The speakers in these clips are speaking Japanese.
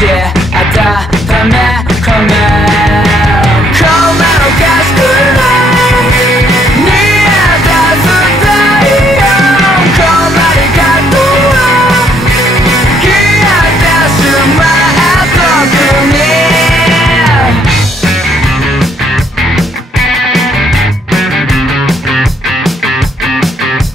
Yeah, I die, I'm at home Come out, guys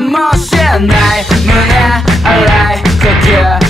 もしれない胸洗い呼吸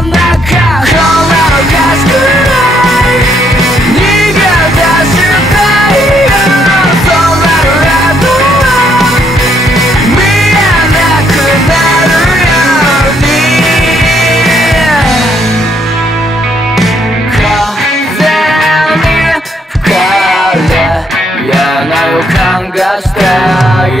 した余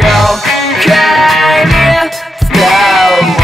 計に使うも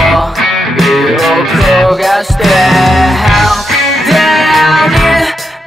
身を焦がして How dare me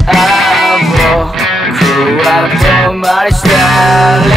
ああ僕は止まりした